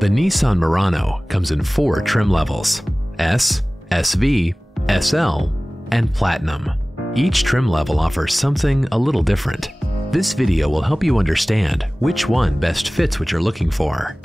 The Nissan Murano comes in four trim levels S, SV, SL, and Platinum. Each trim level offers something a little different. This video will help you understand which one best fits what you're looking for.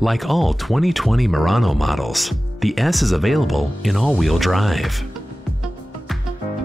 Like all 2020 Murano models, the S is available in all-wheel drive.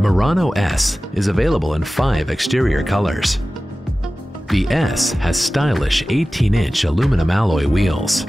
Murano S is available in five exterior colors. The S has stylish 18-inch aluminum alloy wheels.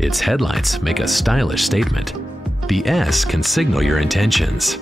Its headlights make a stylish statement. The S can signal your intentions.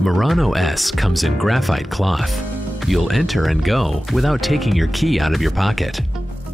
Murano S comes in graphite cloth. You'll enter and go without taking your key out of your pocket.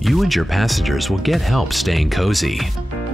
You and your passengers will get help staying cozy.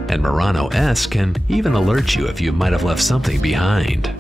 And Murano S can even alert you if you might have left something behind.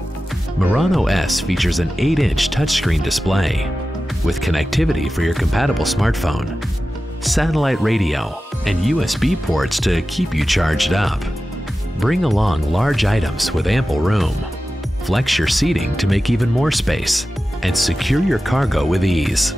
Murano S features an 8-inch touchscreen display with connectivity for your compatible smartphone, satellite radio, and USB ports to keep you charged up. Bring along large items with ample room. Flex your seating to make even more space and secure your cargo with ease.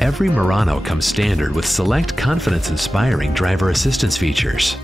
Every Murano comes standard with select confidence-inspiring driver assistance features.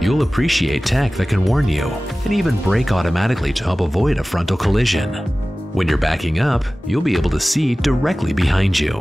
You'll appreciate tech that can warn you and even brake automatically to help avoid a frontal collision. When you're backing up, you'll be able to see directly behind you.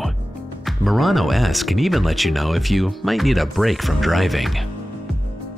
Murano S can even let you know if you might need a break from driving.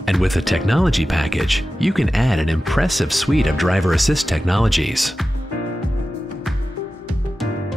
And with a technology package, you can add an impressive suite of driver assist technologies.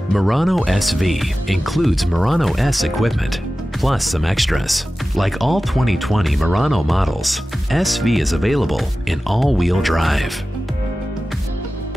Murano SV includes Murano S equipment, plus some extras. Like all 2020 Murano models, SV is available in all-wheel drive.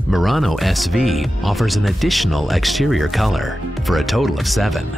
Murano SV offers an additional exterior color for a total of seven.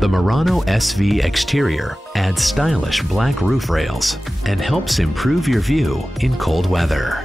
The Murano SV exterior adds stylish black roof rails and helps improve your view in cold weather.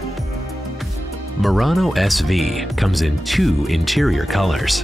Murano SV comes in two interior colors.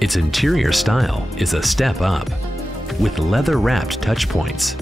Its interior style is a step up, with leather-wrapped touchpoints.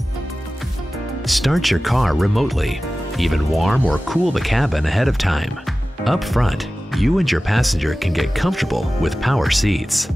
Start your car remotely, even warm or cool the cabin ahead of time. Up front, you and your passenger can get comfortable with power seats.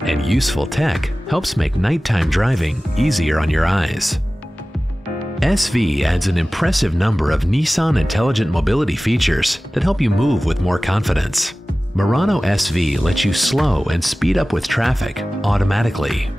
And useful tech helps make nighttime driving easier on your eyes. SV adds an impressive number of Nissan intelligent mobility features that help you move with more confidence. Murano SV lets you slow and speed up with traffic automatically.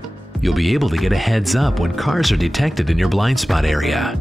You'll be able to get a heads up when cars are detected in your blind spot area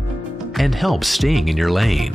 and help staying in your lane.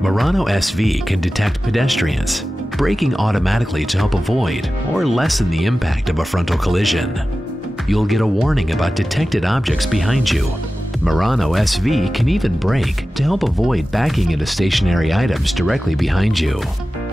Murano SV can detect pedestrians, braking automatically to help avoid or lessen the impact of a frontal collision. You'll get a warning about detected objects behind you. Murano SV can even brake to help avoid backing into stationary items directly behind you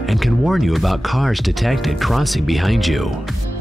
and can warn you about cars detected crossing behind you.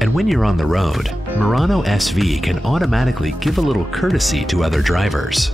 And when you're on the road, Murano SV can automatically give a little courtesy to other drivers.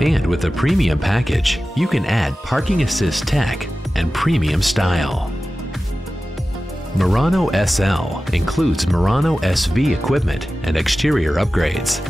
And with the premium package, you can add parking assist tech and premium style. Murano SL includes Murano SV equipment and exterior upgrades.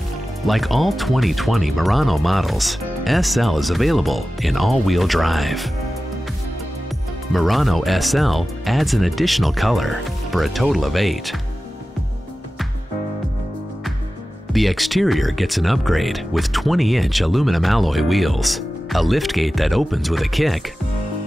Like all 2020 Murano models, SL is available in all-wheel drive. Murano SL adds an additional color for a total of eight. The exterior gets an upgrade with 20-inch aluminum alloy wheels, a liftgate that opens with a kick,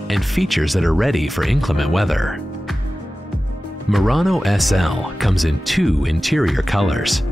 and features that are ready for inclement weather. Murano SL comes in two interior colors.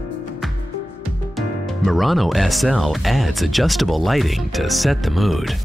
Murano SL adds adjustable lighting to set the mood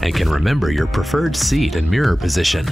and can remember your preferred seat and mirror position.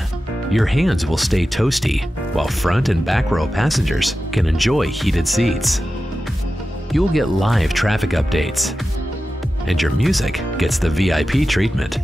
Your hands will stay toasty, while front and back row passengers can enjoy heated seats. You'll get live traffic updates, and your music gets the VIP treatment.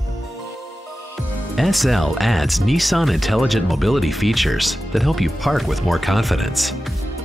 SL adds Nissan intelligent mobility features that help you park with more confidence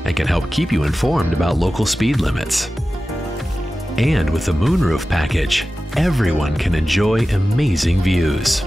and can help keep you informed about local speed limits. And with the moonroof package, everyone can enjoy amazing views.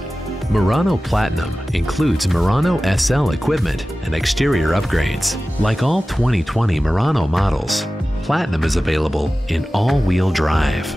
Murano Platinum includes Murano SL equipment and exterior upgrades. Like all 2020 Murano models, Platinum is available in all-wheel drive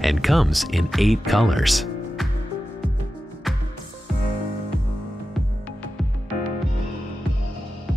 and comes in eight colors.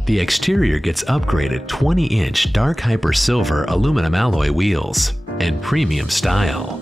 The exterior gets upgraded 20-inch dark hyper silver aluminum alloy wheels and premium style.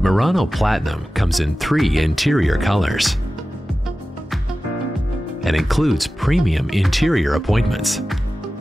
Murano Platinum comes in three interior colors and includes premium interior appointments.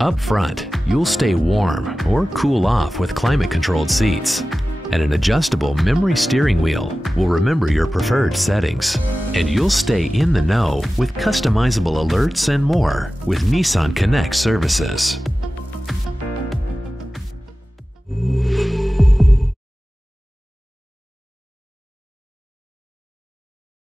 Up front, you'll stay warm or cool off with climate-controlled seats and an adjustable memory steering wheel will remember your preferred settings. And you'll stay in the know with customizable alerts and more with Nissan Connect services.